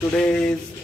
Today is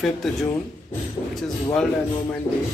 5th June, which is World Environment Day,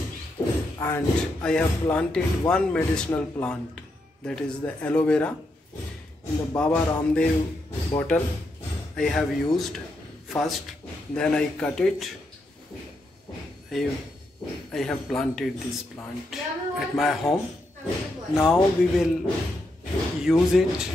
and I have planted one medicinal plant that is the aloe vera in the Baba Ramdev bottle. I have used first, then I cut it. I, I have planted this plant at my home. Now we will use it,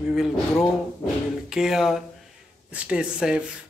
we will grow, we will care, stay safe,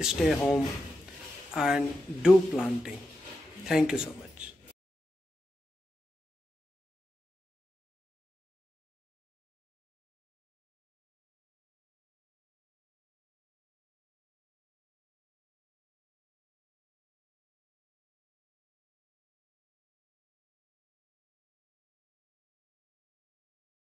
stay home, and do planting. Thank you so much.